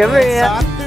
Come here.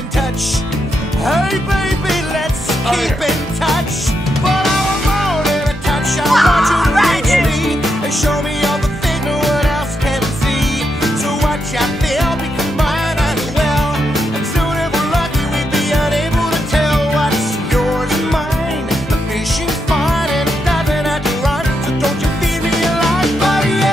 in touch. Hey, baby, let's oh, keep in touch. Bye.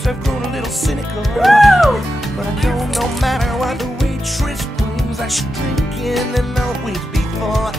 times I've grown a little cynical. Woo! But I know no matter what the waitress brings, I should drink it and always be thought,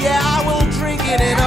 Yeah, I will drink it and